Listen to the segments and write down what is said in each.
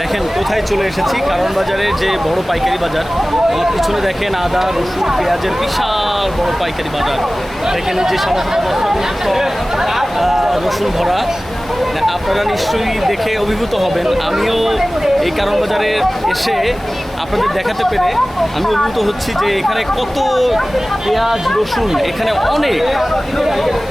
দেখেন, কোথায় চলে এসেছি? কারণ বাজারের যে বড় পাইকারি বাজার পিছনে দেখেন আদা, রসুন, পেঁয়াজের বিশাল বড় পাইকারি বাজার। দেখেন যে সাদা সাদা রসুন ভরা। আপনারা নিশ্চয়ই দেখে অভিভূত হবেন। আমিও এই কারণ বাজারে এসে আপনাদের দেখাতে পেরে আমি অভিভূত হচ্ছি যে এখানে কত পেঁয়াজ, রসুন, এখানে অনেক।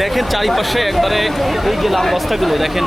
দেখেন চারিপাশে একবারে এই যে লাল বস্তাগুলো, দেখেন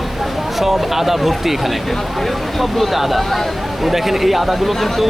সব আদা ভর্তি এখানে। সবগুলোতে আদা। ও দেখেন, এই আদাগুলো কিন্তু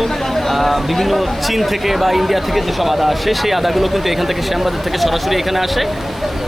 বিভিন্ন চীন থেকে বা ইন্ডিয়া থেকে যেসব আদা আসে, সেই আদাগুলো কিন্তু এখান থেকে শ্যামবাজার থেকে সরাসরি এখানে আসে।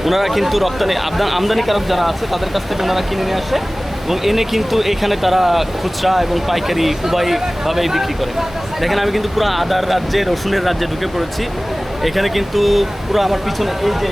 ওনারা কিন্তু রপ্তানি, আমদানি, আমদানিকারক যারা আছে, তাদের কাছ থেকে ওনারা কিনে নিয়ে আসে এবং এনে কিন্তু এখানে তারা খুচরা এবং পাইকারি উভয়ভাবেই বিক্রি করে। দেখেন, আমি কিন্তু পুরো আদার রাজ্যে, রসুনের রাজ্যে ঢুকে পড়েছি। এখানে কিন্তু পুরো আমার পিছনে এই যে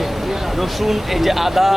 রসুন, এই যে আদা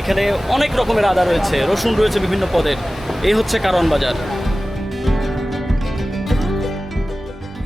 এখানে অনেক রকমের আদা রয়েছে, রসুন রয়েছে বিভিন্ন পদের। এই হচ্ছে কারণ বাজার।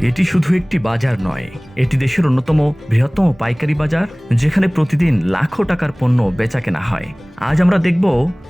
এটি শুধু একটি বাজার নয়, এটি দেশের অন্যতম বৃহত্তম পাইকারি বাজার, যেখানে প্রতিদিন লাখো টাকার পণ্য বেচা কেনা হয়। আজ আমরা দেখব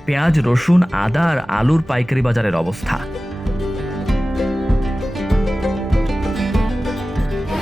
পেঁয়াজ, রসুন, আদা আর আলুর পাইকারি বাজারের অবস্থা।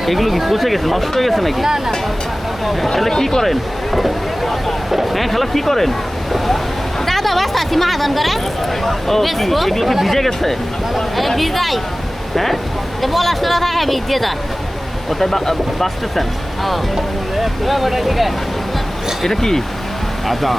এগুলো কি পচে গেছে? নষ্ট হয়ে গেছে নাকি? না না। তাহলে কি করেন? হ্যাঁ খালা কি করেন? দাদা বাস্তা আছি মাহাজন করে। এগুলো কি ভিজে গেছে? ভিজাই। হ্যাঁ? যে বলাস তোরা থাকে ভিজে যায়। ওটাই বা- বাঁচতেছেন? ও। এটা কি? আদা।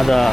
আদা।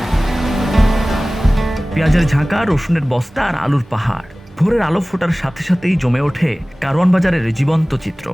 পেঁয়াজের ঝাঁকা রসুনের বস্তা আর আলুর পাহাড়। ভোরের আলো ফোটার সাথে সাথেই জমে ওঠে কারওয়ান বাজারের জীবন্ত চিত্র।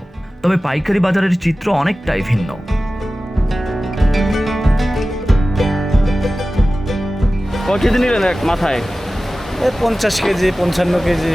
তবে পাইকারি বাজারের চিত্র অনেকটাই ভিন্ন। কেজি নিলেন এক মাথায়? এই পঞ্চাশ কেজি পঞ্চান্ন কেজি।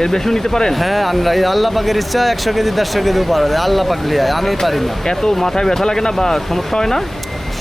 এর বেশি নিতে পারেন? হ্যাঁ আমরা এই আল্লাহ পাকের ইচ্ছা একশো কেজি দেড়শো কেজিও পারা যায়। আল্লাহ পাক লিয়ায় আমি পারি না। এত মাথায় ব্যথা লাগে না বা সমস্যা হয় না?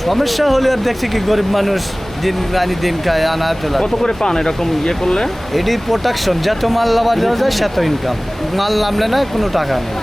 সমস্যা হলে আর দেখছি কি গরিব মানুষ। দিন আনি দিন খায় আনা তোলা কত করে পান এরকম ইয়ে করলে? এটি প্রোটেকশন যত মাল লাভা দেওয়া যায় সেত ইনকাম মাল নামলে না কোনো টাকা নেই।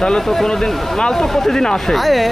তাহলে তো কোনোদিন মাল তো প্রতিদিন আসে। আয়ে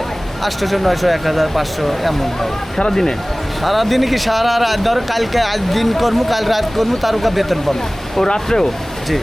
আটশোশো নয়শো এক হাজার পাঁচশো এমন হয়। সারাদিনে? সারাদিন কি সারা রাত ধরো কালকে আজ দিন করব কাল রাত করব তার উপর বেতন পাবো। ও রাত্রেও? জি।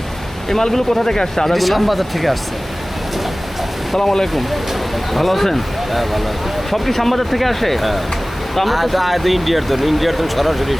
এই মালগুলো কোথা থেকে আসছে? আদাগুলো? শ্যামবাজার থেকে আসছে। সালাম আলাইকুম। ভালো আছেন? হ্যাঁ ভালো আছে। সব কি শ্যামবাজার থেকে আসে? হ্যাঁ। ইন্ডিয়ার ইন্ডিয়ার সরাসরি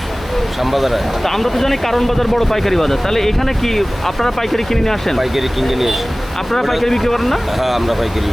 শ্যামবাজারে। তো আমরা তো জানি কারণ বাজার বড় পাইকারি বাজার। তাহলে এখানে কি আপনারা পাইকারি কিনে নিয়ে আসেন? পাইকারি কিনে নিয়ে আপনারা পাইকারি বিক্রি করেন না? হ্যাঁ আমরা পাইকারি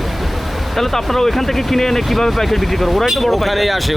তাহলে তো আপনারা ওইখান থেকে কিনে এনে কীভাবে পাইকারি বিক্রি করেন? ওরাই তো বড় ওখানেই আসে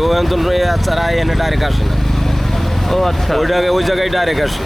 ছাড়া এনে ডাইরেক্ট আসে না। ও আচ্ছা। ওই জায়গায় ওই জায়গায় ডাইরেক্ট আসে।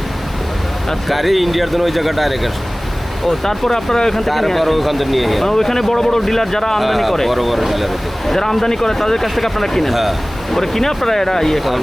আচ্ছা। গাড়ি ইন্ডিয়ার তো ওই জায়গায় ডাইরেক্ট আসে। ও তারপরে আপনারা ওইখান থেকে তারপর ওখান থেকে নিয়ে গিয়ে মানে ওইখানে বড় বড় ডিলার যারা আমদানি করে বড় বড় ডিলার যারা আমদানি করে তাদের কাছ থেকে আপনারা কিনেন? হ্যাঁ। করে কিনে আপনারা এরা ইয়ে করেন?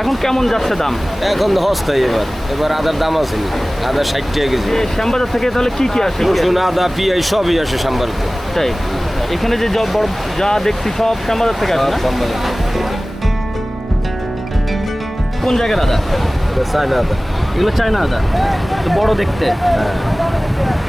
এখন কেমন যাচ্ছে দাম? এখন হস্তায় এবার। এবার আদার দাম আছে নি? আদা ষাট টাকা কেজি। শ্যামবাজার থেকে তাহলে কি কি আসে? রসুন আদা পিঁয়াজ সবই আসে সাম্বারতে তাই? এখানে যে বড় যা দেখছি সব শ্যামবাজার থেকে আসে না? কোন জায়গার আদা? চায়না আদা। এগুলো চায়না আদা? তো বড় দেখতে। হ্যাঁ।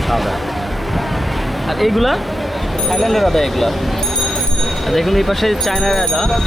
সাদা। আর এইগুলা? থাইল্যান্ডের আদা এগুলা। আর দেখুন এই পাশে চায়নার আদা।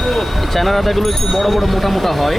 চায়নার আদাগুলো একটু বড় বড় মোটা মোটা হয়।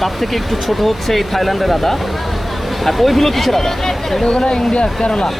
তার থেকে একটু ছোট হচ্ছে এই থাইল্যান্ডের আদা। আর ওইগুলো কিসের আদা? এগুলো ইন্ডিয়া কেরালা।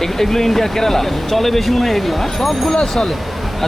এগ- এগুলো ইন্ডিয়া কেরালা? চলে বেশি মনে হয় এগুলো হ্যাঁ? সবগুলো চলে।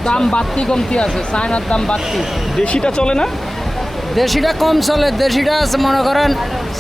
দাম বাড়তি কমতি আছে চায়নার দাম বাড়তি। দেশিটা চলে না? দেশিটা কম চলে দেশিটা আছে মনে করেন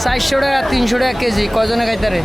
চারশো টাকা তিনশো টাকা কেজি কজনে খাইতারে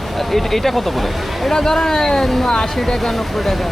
এটা কত করে? এটা ধরেন আশি টাকা নব্বই টাকা।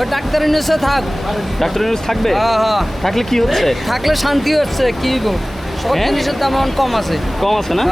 ওই ডাক্তার নিচে থাক। ডাক্তার নিউজ থাকবে? হ্যাঁ হ্যাঁ। থাকলে কি হচ্ছে? থাকলে শান্তি হচ্ছে কি গো সব হ্যাঁ? জিনিসের দাম এখন কম আছে। কম আছে না?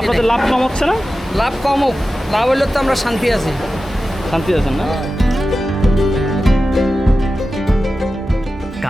আপনাদের লাভ কম হচ্ছে না? লাভ কম হোক লাভ হইলে তো আমরা শান্তি আছি। শান্তি আছেন না?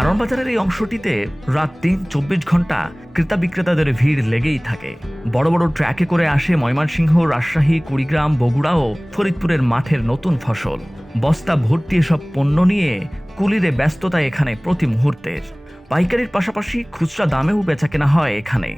কারণ বাজারের এই অংশটিতে রাত তিন চব্বিশ ঘণ্টা ক্রেতা বিক্রেতাদের ভিড় লেগেই থাকে। বড় বড় ট্র্যাকে করে আসে ময়মনসিংহ, রাজশাহী, কুড়িগ্রাম, বগুড়া ও ফরিদপুরের মাঠের নতুন ফসল। বস্তা ভর্তি এসব পণ্য নিয়ে কুলিরে ব্যস্ততা এখানে প্রতি মুহূর্তের। পাইকারির পাশাপাশি খুচরা দামেও বেচাকেনা হয় এখানে।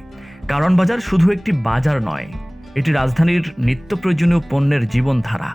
কারণ বাজার শুধু একটি বাজার নয়, এটি রাজধানীর নিত্য প্রয়োজনীয় পণ্যের জীবনধারা।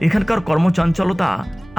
এখানকার কর্মচঞ্চলতা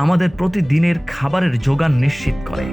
আমাদের প্রতিদিনের খাবারের যোগান নিশ্চিত করে।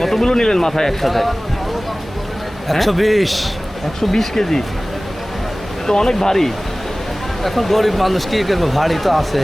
কতগুলো নিলেন মাথায় একসাথে? একশো বিশ। একশো বিশ কেজি। তো অনেক ভারী। এখন গরিব মানুষ কি করব? ভারী তো আছে।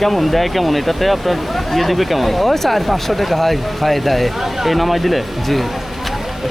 কেমন? দেয় কেমন? এটাতে আপনার ইয়ে দিবে কেমন? ওই চার পাঁচশো টাকা হয় খাই দেয়। এই নামাই দিলে? জি।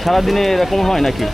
সারাদিনে এরকম হয় নাকি?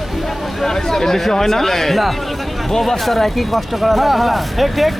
এর বেশি হয় না? না। বাচ্চারা কি কষ্ট করা? ঠিক ঠিক।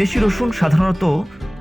দেশি রসুন সাধারণত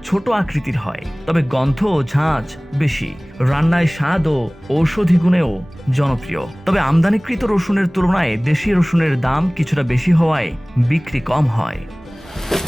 ছোট আকৃতির হয় তবে গন্ধ ও ঝাঁঝ বেশি। রান্নায় স্বাদ ও ঔষধি গুণেও জনপ্রিয়। তবে আমদানিকৃত রসুনের তুলনায় দেশি রসুনের দাম কিছুটা বেশি হওয়ায় বিক্রি কম হয়।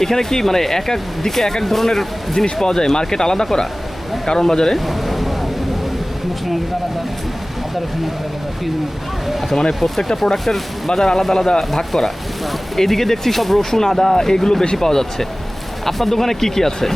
এখানে কি মানে এক এক দিকে এক এক ধরনের জিনিস পাওয়া যায়? মার্কেট আলাদা করা? কারণ বাজারে? আচ্ছা মানে প্রত্যেকটা প্রোডাক্টের বাজার আলাদা আলাদা ভাগ করা। এদিকে দেখছি সব রসুন আদা এগুলো বেশি পাওয়া যাচ্ছে। আপনার দোকানে কি কি আছে?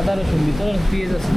আদা রসুন ভিতরে পেঁয়াজ আছে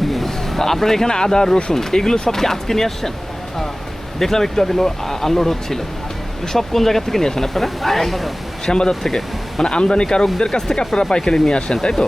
আপনার এখানে আদা আর রসুন এগুলো সব কি আজকে নিয়ে আসছেন? দেখলাম একটু আগে আনলোড হচ্ছিল। সব কোন জায়গা থেকে নিয়ে আসেন আপনারা? শ্যামবাজার থেকে। মানে আমদানিকারকদের কাছ থেকে আপনারা পাইকারি নিয়ে আসেন তাই তো?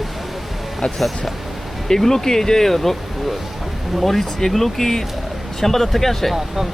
আচ্ছা আচ্ছা। এগুলো কি এই যে মরিচ এগুলো কি শ্যামবাজার থেকে আসে? সব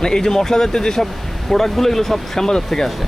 মানে এই যে মশলা জাতীয় যেসব প্রোডাক্টগুলো এগুলো সব শ্যামবাজার থেকে আসে।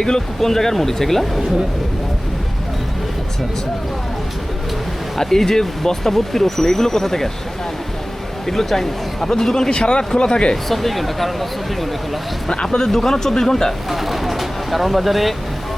এগুলো কোন জায়গার মরিচ এগুলো? আচ্ছা আচ্ছা। আর এই যে বস্তা ভর্তি রসুন এগুলো কোথা থেকে আসে? এগুলো চাইনিজ আপনাদের দোকান কি সারা রাত খোলা থাকে? চব্বিশ ঘণ্টা কারণ চব্বিশ ঘণ্টা খোলা। মানে আপনাদের দোকানও চব্বিশ ঘণ্টা? কারণ বাজারে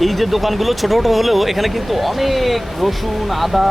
এই যে দোকানগুলো ছোট ছোট হলেও এখানে কিন্তু অনেক রসুন আদা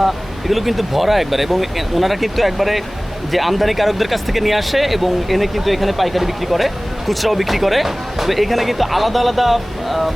এগুলো কিন্তু ভরা একবারে। এবং ওনারা কিন্তু একবারে যে আমদানিকারকদের কাছ থেকে নিয়ে আসে এবং এনে কিন্তু এখানে পাইকারি বিক্রি করে খুচরাও বিক্রি করে। তবে এখানে কিন্তু আলাদা আলাদা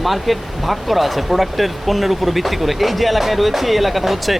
মার্কেট ভাগ করা আছে প্রোডাক্টের পণ্যের উপর ভিত্তি করে। এই যে এলাকায় রয়েছে এই এলাকাটা হচ্ছে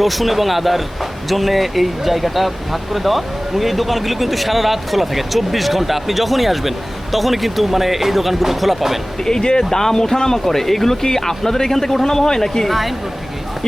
রসুন এবং আদার জন্য এই জায়গাটা ভাগ করে দেওয়া এবং এই দোকানগুলো কিন্তু সারা রাত খোলা থাকে চব্বিশ ঘণ্টা। আপনি যখনই আসবেন তখনই কিন্তু মানে এই দোকানগুলো খোলা পাবেন। এই যে দাম ওঠানামা করে এগুলো কি আপনাদের এখান থেকে ওঠানামা হয় নাকি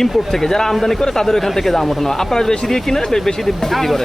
ইম্পোর্ট থেকে? যারা আমদানি করে তাদের ওখান থেকে দাম ওঠানো আপনারা বেশি দিয়ে কিনে বেশি দিয়ে বিক্রি করি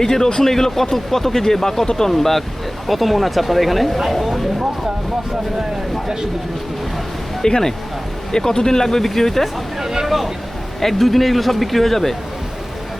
এই যে রসুন এগুলো কত কত কেজি বা কত টন বা কত মন আছে আপনার এখানে? এখানে? এ কতদিন লাগবে বিক্রি হইতে? এক, দুই দিনে এগুলো সব বিক্রি হয়ে যাবে?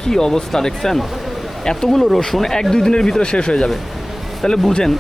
কি অবস্থা দেখছেন? এতগুলো রসুন এক, দুই দিনের ভিতরে শেষ হয়ে যাবে। তাহলে বুঝেন,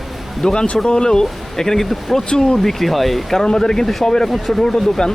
দোকান ছোট হলেও এখানে কিন্তু প্রচুর বিক্রি হয়। কারণ বাজারে কিন্তু সব এরকম ছোটো ছোটো দোকান,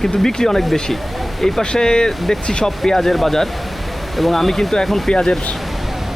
কিন্তু বিক্রি অনেক বেশি। এই পাশে দেখছি সব পেঁয়াজের বাজার, এবং আমি কিন্তু এখন পেঁয়াজের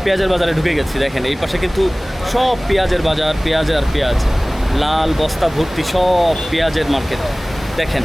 পেঁয়াজের বাজারে ঢুকে গেছি, দেখেন। এই পাশে কিন্তু সব পেঁয়াজের বাজার, পেঁয়াজ আর পেঁয়াজ। লাল বস্তা ভর্তি সব পেঁয়াজের মার্কেট। দেখেন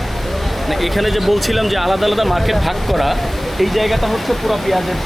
এখানে যে বলছিলাম যে আলাদা আলাদা মার্কেট ভাগ করা এই জায়গাটা হচ্ছে পুরো পেঁয়াজের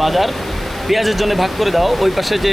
বাজার। পেঁয়াজের জন্য ভাগ করে দাও। ওই পাশে যে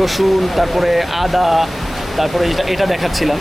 রসুন তারপরে আদা তারপরে এটা এটা দেখাচ্ছিলাম।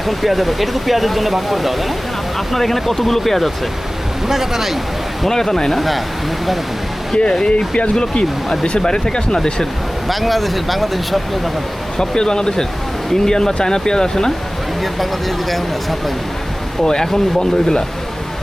এখন পেঁয়াজের এটা তো পেঁয়াজের জন্য ভাগ করে দেওয়া তাই না? আপনার এখানে কতগুলো পেঁয়াজ আছে? গুণাগাতা নাই। নাই না? কে এই পেঁয়াজগুলো কি দেশের বাইরে থেকে আসে না দেশের? বাংলাদেশের বাংলাদেশের সব পেয়ে দেখা যায় সব পেঁয়াজ বাংলাদেশের? ইন্ডিয়ান বা চায়না পেঁয়াজ আসে না? ইন্ডিয়ান বাংলাদেশের সাপ্লাই ও এখন বন্ধ এগুলা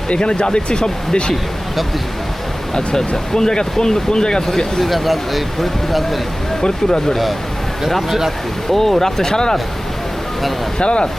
এখানে যা দেখছি সব দেশি? সব দেশে। আচ্ছা আচ্ছা। কোন জায়গা কোন কোন জায়গা থেকে ফরিদপুর রাজবাড়ি। ফরিদপুর রাজবাড়ি। হ্যাঁ। রাত্রে ও রাত্রে সারা রাত? সারা রাত।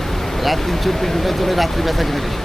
রাত? তিন চব্বিশ চলে রাত্রি বেচা কিনে বেশি।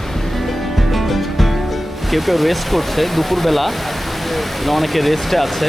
কেউ কেউ রেস্ট করছে দুপুরবেলা। অনেকে রেস্টে আছে।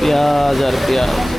পেঁয়াজ আর পেঁয়াজ।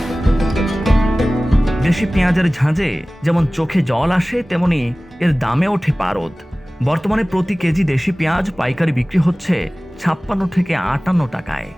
দেশি পেঁয়াজের ঝাঁঝে যেমন চোখে জল আসে, তেমনি এর দামে ওঠে পারদ। বর্তমানে প্রতি কেজি দেশি পেঁয়াজ পাইকারি বিক্রি হচ্ছে ছাপ্পান্ন থেকে আটান্ন টাকায়।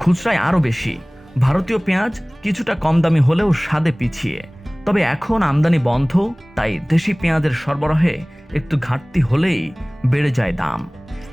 খুচরায় আরও বেশি। ভারতীয় পেঁয়াজ কিছুটা কম দামি হলেও স্বাদে পিছিয়ে। তবে এখন আমদানি বন্ধ, তাই দেশি পেঁয়াজের সরবরাহে একটু ঘাটতি হলেই বেড়ে যায় দাম।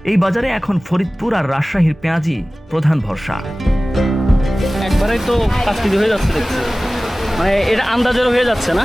এই বাজারে এখন ফরিদপুর আর রাজশাহীর পেঁয়াজই প্রধান ভরসা। একবারেই তো হয়ে যাচ্ছে মানে এটা আন্দাজেরও হয়ে যাচ্ছে না?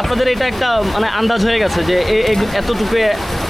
আপনাদের এটা একটা মানে আন্দাজ হয়ে গেছে যে এতটুকু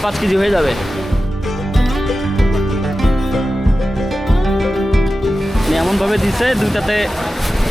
পাঁচ কেজি হয়ে যাবে। মানে এমনভাবে দিছে দুইটাতে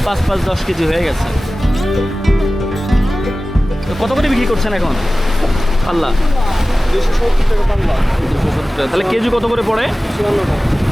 পাঁচ পাঁচ দশ কেজি হয়ে গেছে। কত করে বিক্রি করছেন এখন? টাকা তাহলে কেজি কত করে পড়ে?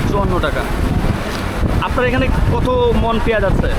চুয়ান্ন টাকা। আপনার এখানে কত মন পেঁয়াজ আছে?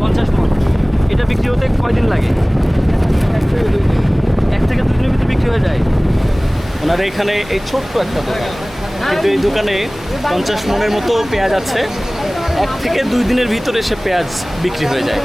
পঞ্চাশ মন। এটা বিক্রি হতে কয়দিন লাগে? এক থেকে দুই দিনের ভিতরে বিক্রি হয়ে যায়। ওনার এখানে এই ছোট্ট একটা দোকান। কিন্তু এই দোকানে পঞ্চাশ মনের মতো পেঁয়াজ আছে। এক থেকে দুই দিনের ভিতরে সে পেঁয়াজ বিক্রি হয়ে যায়।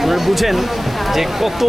আপনারা বুঝেন যে কত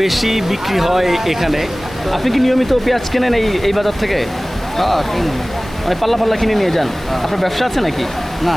বেশি বিক্রি হয় এখানে। আপনি কি নিয়মিত পেঁয়াজ কেনেন এই এই বাজার থেকে? হ্যাঁ মানে পাল্লা পাল্লা কিনে নিয়ে যান। আপনার ব্যবসা আছে নাকি? না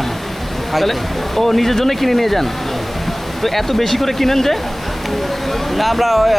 তাহলে ও নিজের জন্য কিনে নিয়ে যান। তো এত বেশি করে কিনেন যে? না আমরা ওই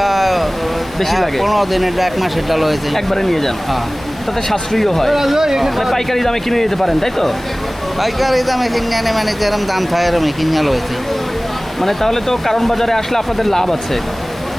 বেশি লাগে? পনেরো দিনের এক মাসের ডাল হয়েছে। একবারে নিয়ে যান। হ্যাঁ। তাতে সাশ্রয়ীও হয়। পাইকারি দামে কিনে নিতে পারেন তাই তো? পাইকারি দামে কিনে আনে মানে যেরকম দাম থাকে এরকম কিনে হয়েছে। মানে তাহলে তো কারণ বাজারে আসলে আপনাদের লাভ আছে।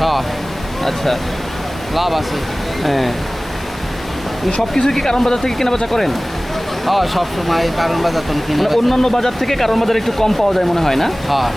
হ্যাঁ। আচ্ছা। লাভ আছে। হ্যাঁ। সব কিছু কি কারণ বাজার থেকে কেনা বেচা করেন হ্যাঁ সবসময় কারণ বাজার তো কিনে মানে অন্যান্য বাজার থেকে কারণ বাজার একটু কম পাওয়া যায় মনে হয় না? হ্যাঁ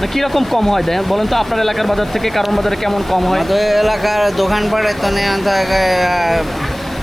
না কীরকম কম হয় দেয় বলেন তো আপনার এলাকার বাজার থেকে কারণ বাজারে কেমন কম হয়? আমাদের এলাকার দোকান পাড়ে তো নেই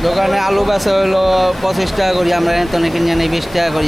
দোকানে আলু বেচা হইল পঁচিশ টাকা করি আমরা এখানে কিনে আনি বিশ টাকা করি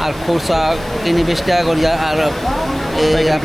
আর খুচরা কিনি বিশ টাকা করি আর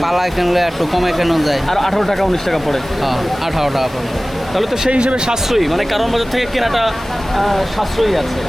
পালা কিনলে একটু কমে কেন যায়। আর আঠারো টাকা উনিশ টাকা পড়ে। হ্যাঁ আঠারো টাকা পড়বে তাহলে তো সেই হিসেবে সাশ্রয়ী। মানে কারণ বাজার থেকে কেনাটা আহ, সাশ্রয়ী আছে।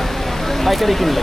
পাইকারি কিনলে।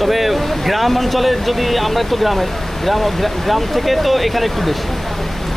তবে গ্রাম অঞ্চলে যদি আমরা তো গ্রামের গ্রাম গ্রাম থেকে তো এখানে একটু বেশি।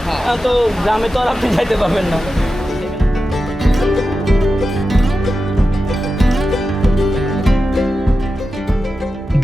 হ্যাঁ। তো গ্রামে তো আর আপনি যাইতে পারবেন না।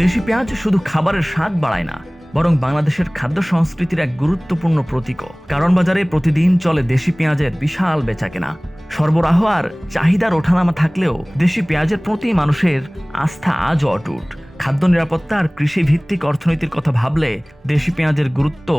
দেশি পেঁয়াজ শুধু খাবারের স্বাদ বাড়ায় না বরং বাংলাদেশের খাদ্য সংস্কৃতির এক গুরুত্বপূর্ণ প্রতীকও। কারণ বাজারে প্রতিদিন চলে দেশি পেঁয়াজের বিশাল বেচাকেনা। সরবরাহ আর চাহিদার ওঠানামা থাকলেও দেশি পেঁয়াজের প্রতি মানুষের আস্থা আজও অটুট। খাদ্য নিরাপত্তা আর কৃষি ভিত্তিক অর্থনীতির কথা ভাবলে দেশি পেঁয়াজের গুরুত্ব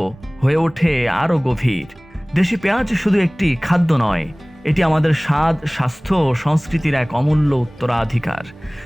হয়ে ওঠে আরও গভীর। দেশি পেঁয়াজ শুধু একটি খাদ্য নয় এটি আমাদের স্বাদ স্বাস্থ্য ও সংস্কৃতির এক অমূল্য উত্তরাধিকার।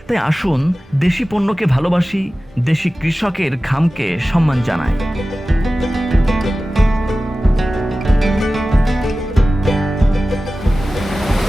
তাই আসুন দেশি পণ্যকে ভালোবাসি দেশি কৃষকের ঘামকে সম্মান জানাই।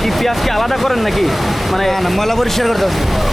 কি পেঁয়াজ আলাদা করেন নাকি? মানে ময়লা পরিষ্কার করতে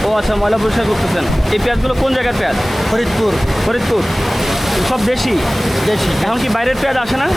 ও আচ্ছা ময়লা পরিষ্কার করতেছেন। এই পেঁয়াজগুলো কোন জায়গার পেঁয়াজ? ফরিদপুর। ফরিদপুর। সব দেশি? দেশি। এখন কি বাইরের পেঁয়াজ আসে না?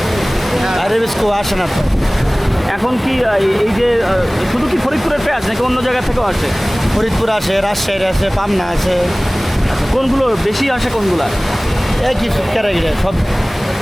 বাইরের বেশ আসে না। এখন কি এই- যে শুধু কি ফরিদপুরের পেঁয়াজ নাকি অন্য জায়গা থেকেও আসে? ফরিদপুর আসে রাজশাহীর আছে পাবনা আছে কোনগুলো বেশি আসে কোনগুলা? একই সব ক্যারাগিরে সব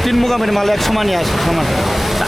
তিন মুগামের মাল এক সমানই আসে সমান।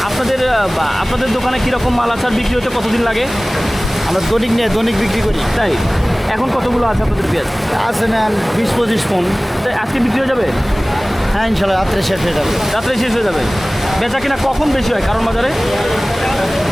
আপনাদের আপনাদের দোকানে কীরকম মাল আচার বিক্রি হতে কতদিন লাগে? আমরা দৈনিক নিয়ে দৈনিক বিক্রি করি। তাই? এখন কতগুলো আছে আপনাদের পেঁয়াজ? আছে নেন বিশ পঁচিশ ফোন তাই আজকে বিক্রি হয়ে যাবে? হ্যাঁ ইনশাল্লাহ রাত্রে শেষ হয়ে যাবে। রাত্রে শেষ হয়ে যাবে। বেচা কিনা কখন বেশি হয় কারণ বাজারে?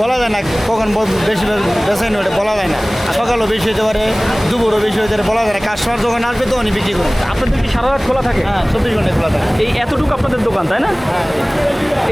বলা যায় না কখন বেশি বেসাই ওটা বলা যায় না। সকালও বেশি হতে পারে দুপুরও বেশি হতে পারে বলা যায় না। কাস্টমার যখন আসবে তখনই বিক্রি করবে। আপনাদের কি সারা রাত খোলা থাকে? হ্যাঁ চব্বিশ ঘণ্টা খোলা থাকে। এই এতটুকু আপনাদের দোকান তাই না?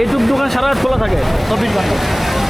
এইটুকু দোকান সারা রাত খোলা থাকে? চব্বিশ ঘণ্টা।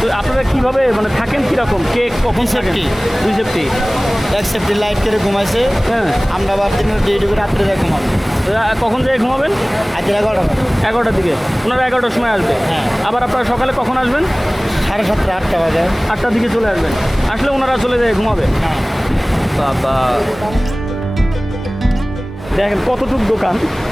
তো আপনারা কীভাবে মানে থাকেন কীরকম? কে কখন safety। দুই সেফটি? এক সেফটি লাইট করে ঘুমাইছে। হ্যাঁ। আমরা আবার দিনের ডিউটি করে রাত্রে যাই ঘুমাবো। কখন যেয়ে ঘুমাবেন? আজকে এগারোটা এগারোটার দিকে। ওনারা এগারোটার সময় আসবে। হ্যাঁ। আবার আপনারা সকালে কখন আসবেন? সাড়ে সাতটা আটটা বাজে। আটটার দিকে চলে আসবেন। আসলে ওনারা চলে যায় ঘুমাবে হ্যাঁ। বাবা। দেখেন কতটুক দোকান।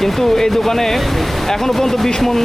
কিন্তু এই দোকানে এখনও পর্যন্ত বিশ মন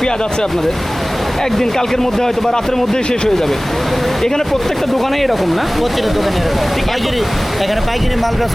পেঁয়াজ আছে আপনাদের। একদিন কালকের মধ্যে হয়তো বা রাতের মধ্যেই শেষ হয়ে যাবে। এখানে প্রত্যেকটা দোকানে এরকম না? প্রত্যেকটা দোকানে এরকম। পাইকারি এখানে পাইকারি মাল বেছ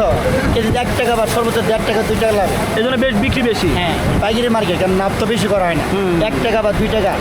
কেজি এক টাকা বা সর্বোচ্চ দেড় টাকা দুই টাকা লাগে। এই জন্য বেশ বিক্রি বেশি। হ্যাঁ পাইকারি মার্কেট কারণ নাপ তো বেশি করা হয় না। এক টাকা বা দুই টাকা।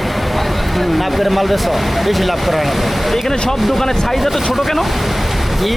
লাভ করে মাল বেছ বেশি লাভ করা হয় না। এখানে সব দোকানের সাইজ এত ছোটো কেন? কি?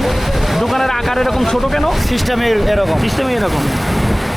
দোকানের আকার এরকম ছোট কেন? সিস্টেমে এরকম। সিস্টেমই এরকম।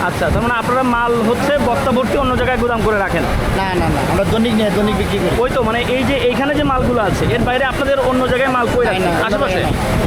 আচ্ছা তার মানে আপনারা মাল হচ্ছে বস্তা ভর্তি অন্য জায়গায় গুদাম করে রাখেন? না না না আমরা দৈনিক নিয়ে দৈনিক বিক্রি করি। ওই তো মানে এই যে এইখানে যে মালগুলো আছে এর বাইরে আপনাদের অন্য জায়গায় মাল কই রাখেন? আশেপাশে?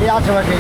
এই আশেপাশে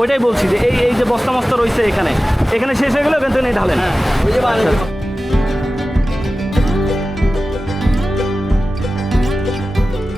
ওইটাই বলছি যে এই এই যে বস্তা মস্তা রয়েছে এখানে এখানে শেষ হয়ে গেলে ওখান থেকে ঢালেন। আচ্ছা।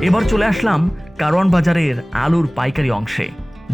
এবার চলে আসলাম কারওয়ান বাজারের আলুর পাইকারি অংশে।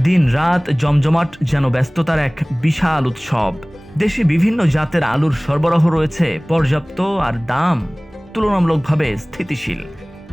দিন রাত জমজমাট যেন ব্যস্ততার এক বিশাল উৎসব। দেশে বিভিন্ন জাতের আলুর সরবরাহ রয়েছে পর্যাপ্ত আর দাম তুলনামূলকভাবে স্থিতিশীল।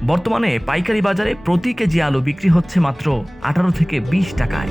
বর্তমানে পাইকারি বাজারে প্রতি কেজি আলু বিক্রি হচ্ছে মাত্র আঠারো থেকে বিশ টাকায়।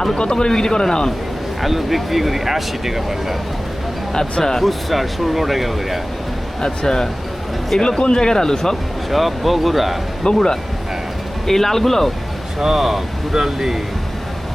আলু কত করে বিক্রি করেন এখন? আলু বিক্রি করি আশি টাকা পাল্লা। আচ্ছা। খুচরা ষোলো টাকা করে। আচ্ছা। এগুলো কোন জায়গার আলু সব? সব বগুড়া। বগুড়া? হ্যাঁ, এই লালগুলো সব কুড়ালি।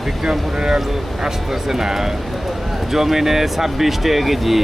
বিক্রমপুরের আলু আসতেছে না। জমিনে ছাব্বিশ টাকা কেজি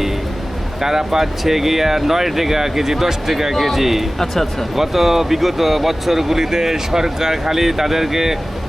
তারা পাচ্ছে গিয়া নয় টাকা কেজি দশ টাকা কেজি। আচ্ছা আচ্ছা। গত বিগত বছরগুলিতে সরকার খালি তাদেরকে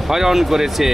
হরণ করেছে।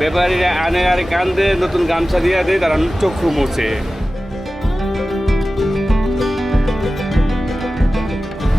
ব্যাপারীরা আনে আর কান্দে নতুন গামছা দিয়ে দেয় তারা চক্ষু মুছে।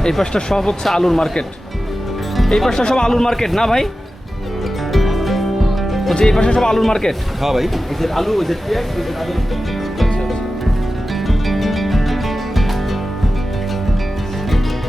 এই পাশটা সব হচ্ছে আলুর মার্কেট। এই পাশটা সব আলুর মার্কেট না ভাই? বলছি এই পাশে সব আলুর মার্কেট? হ্যাঁ ভাই আলু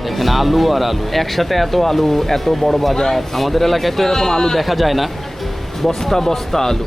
দেখেন আলু আর আলু। একসাথে এত আলু এত বড় বাজার। আমাদের এলাকায় তো এরকম আলু দেখা যায় না। বস্তা বস্তা আলু।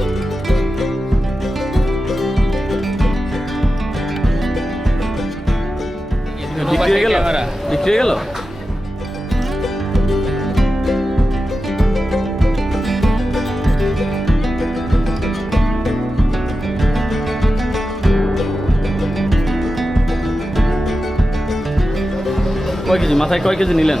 মাথায় কয় কেজি নিলেন?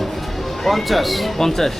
পঞ্চাশ। পঞ্চাশ।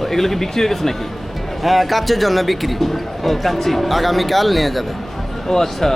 ও, এগুলো কি বিক্রি হয়ে গেছে নাকি? হ্যাঁ কাচের জন্য বিক্রি। ও কাচ্চি? আগামীকাল নিয়ে যাবে। ও আচ্ছা।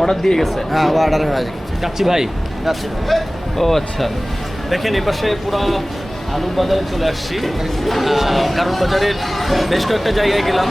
অর্ডার দিয়ে গেছে? হ্যাঁ অর্ডার হয়ে গেছে। কাচ্চি ভাই? কাছে ও আচ্ছা। দেখেন এপাশে পুরো আলুর বাজারে চলে আসছি। কারণ বাজারের বেশ কয়েকটা জায়গায় গেলাম।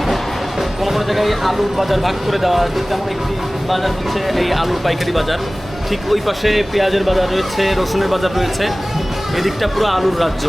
কোনো কোনো জায়গায় আলুর বাজার ভাগ করে দেওয়া যেমন একটি বাজার হচ্ছে এই আলুর পাইকারি বাজার। ঠিক ওই পাশে পেঁয়াজের বাজার রয়েছে রসুনের বাজার রয়েছে। এদিকটা পুরো আলুর রাজ্য।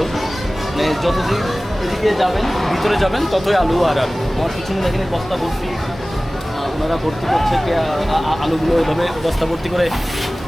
মানে যতদিন এদিকে যাবেন, ভিতরে যাবেন, ততই আলু আর আলু। আমার পিছনে দেখেন বস্তা ভর্তি ওনারা ভর্তি করছে আলুগুলো এভাবে বস্তা ভর্তি করে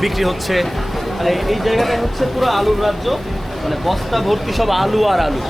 বিক্রি হচ্ছে। মানে এই জায়গাটা হচ্ছে পুরো আলুর রাজ্য। মানে বস্তা ভর্তি সব আলু আর আলু।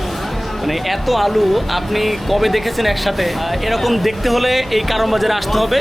মানে এত আলু আপনি কবে দেখেছেন একসাথে? এরকম দেখতে হলে এই কারণ বাজারে আসতে হবে।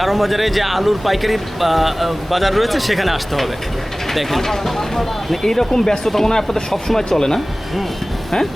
কারণ বাজারে যে আলুর পাইকারি বাজার রয়েছে সেখানে আসতে হবে। দেখেন। মানে এইরকম ব্যস্ততা মনে হয় আপনাদের সবসময় চলে না? হ্যাঁ?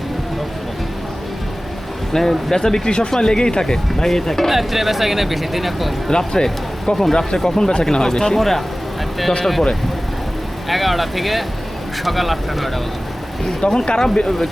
মানে বেচা বিক্রি সবসময় লেগেই থাকে। ভাই থাকে। রাত্রে বেচা কিনা বেশি দিনে রাত্রে? কখন? রাত্রে কখন বেচা কিনা হয় বেশি? দশটার পরে। এগারোটা থেকে সকাল আটটা নয়টা পর্যন্ত। তখন কারা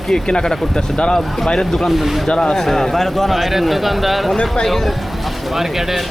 কে- কেনাকাটা করতে আসে? যারা বাইরের দোকান যারা আছে। বাইরে দোকান বাইরের দোকানদার মার্কেটের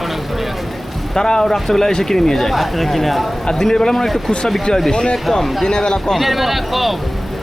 অনেক ঘুরে আছে তারা রাত্রেবেলা এসে কিনে নিয়ে যায়। কিনা আর দিনের বেলা মনে হয় একটু খুচরা বিক্রি হয় বেশি। অনেক কম দিনের বেলা কম। দিনের বেলা কম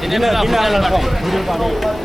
দিনের বেলা দিনের বেলা কম।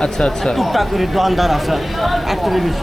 আচ্ছা আচ্ছা। টুকটাক করে দোকানদার আছে একত্রিশ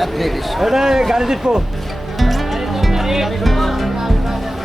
একত্রিশ এটা গাড়ি দিব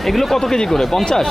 এগুলো কত কেজি করে? পঞ্চাশ?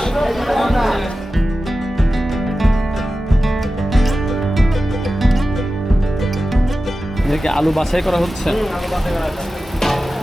এদেরকে আলু বাছাই করা হচ্ছে?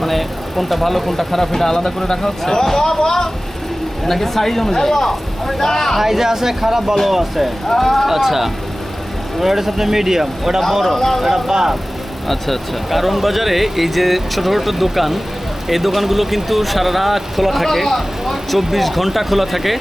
মানে কোনটা ভালো কোনটা খারাপ এটা আলাদা করে রাখা হচ্ছে? নাকি সাইজ অনুযায়ী? সাইজে আছে খারাপ ভালো আছে। আচ্ছা। ওটা সবচেয়ে মিডিয়াম ওটা বড় ওটা বাপ আচ্ছা আচ্ছা। কারণ বাজারে এই যে ছোট ছোট দোকান এই দোকানগুলো কিন্তু সারা রাত খোলা থাকে চব্বিশ ঘণ্টা খোলা থাকে।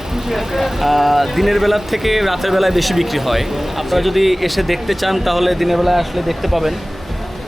দিনের বেলার থেকে রাতের বেলায় বেশি বিক্রি হয়। আপনারা যদি এসে দেখতে চান তাহলে দিনের বেলায় আসলে দেখতে পাবেন।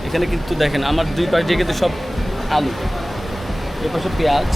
এখানে কিন্তু দেখেন, আমার দুই পাশে কিন্তু সব আলু। এ পাশে পেঁয়াজ।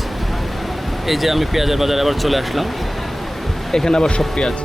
এই যে আমি পেঁয়াজের বাজারে আবার চলে আসলাম। এখানে আবার সব পেঁয়াজ।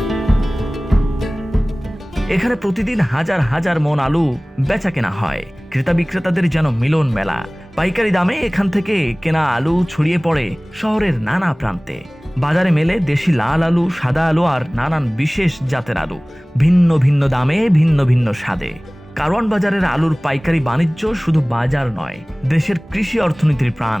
এখানে প্রতিদিন হাজার হাজার মন আলু বেচা কেনা হয়। ক্রেতা বিক্রেতাদের যেন মিলন মেলা। পাইকারি দামে এখান থেকে কেনা আলু ছড়িয়ে পড়ে শহরের নানা প্রান্তে। বাজারে মেলে দেশি লাল আলু, সাদা আলু আর নানান বিশেষ জাতের আলু। ভিন্ন ভিন্ন দামে ভিন্ন ভিন্ন স্বাদে। কারওয়ান বাজারের আলুর পাইকারি বাণিজ্য শুধু বাজার নয়, দেশের কৃষি অর্থনীতির প্রাণ।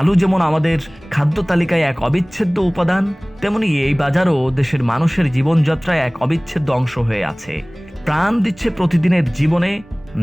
আলু যেমন আমাদের খাদ্য তালিকায় এক অবিচ্ছেদ্য উপাদান, তেমনি এই বাজারও দেশের মানুষের জীবনযাত্রায় এক অবিচ্ছেদ্য অংশ হয়ে আছে। প্রাণ দিচ্ছে প্রতিদিনের জীবনে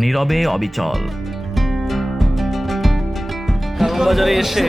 নীরবে অবিচল। বাজারে এসে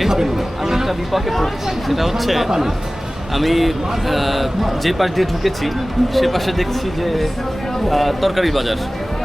আমি একটা বিপাকে পড়েছি। সেটা হচ্ছে, আমি যে পাশ দিয়ে ঢুকেছি, সে পাশে দেখছি যে তরকারি বাজার।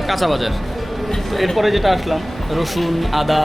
কাঁচা বাজার তো এরপরে যেটা আসলাম রসুন আদা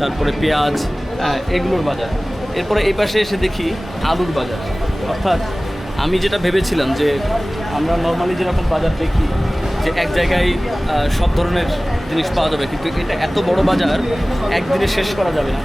তারপরে পেঁয়াজ হ্যাঁ, এগুলোর বাজার। এরপরে এই পাশে এসে দেখি আলুর বাজার। অর্থাৎ আমি যেটা ভেবেছিলাম যে আমরা নর্মালি যেরকম বাজার দেখি যে এক জায়গায় সব ধরনের জিনিস পাওয়া যাবে কিন্তু এটা এত বড় বাজার একদিনে শেষ করা যাবে না।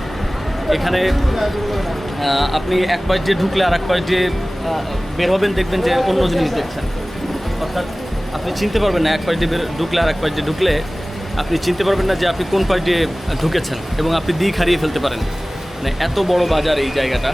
এখানে আপনি এক পাশ দিয়ে ঢুকলে আর এক পাশ দিয়ে বের হবেন দেখবেন যে অন্য জিনিস দেখছেন। অর্থাৎ আপনি চিনতে পারবেন না, এক দিয়ে ঢুকলে আর এক দিয়ে ঢুকলে আপনি চিনতে পারবেন না যে আপনি কোন দিয়ে ঢুকেছেন এবং আপনি দিক হারিয়ে ফেলতে পারেন। মানে এত বড় বাজার এই জায়গাটা।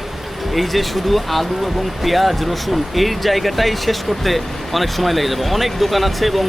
এই যে শুধু আলু এবং পেঁয়াজ, রসুন, এই জায়গাটাই শেষ করতে অনেক সময় লেগে যাবে। অনেক দোকান আছে এবং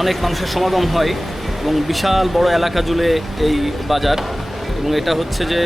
অনেক মানুষের সমাগম হয় এবং বিশাল বড় এলাকা জুড়ে এই বাজার এবং এটা হচ্ছে যে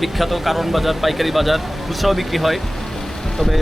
বিখ্যাত কারণ বাজার, পাইকারি বাজার, খুচরাও বিক্রি হয়। তবে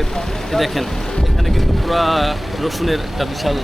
দেখেন পুরা রসুনের একটা বিশাল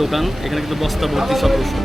দোকান। এখানে কিন্তু বস্তা ভর্তি সব রসুন।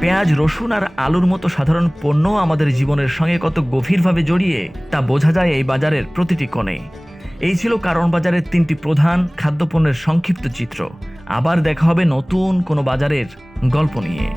পেঁয়াজ, রসুন আর আলুর মতো সাধারণ পণ্য আমাদের জীবনের সঙ্গে কত গভীরভাবে জড়িয়ে, তা বোঝা যায় এই বাজারের প্রতিটি কোণে। এই ছিল কারণ বাজারের তিনটি প্রধান খাদ্যপণ্যের সংক্ষিপ্ত চিত্র। আবার দেখা হবে নতুন কোনো বাজারের গল্প নিয়ে।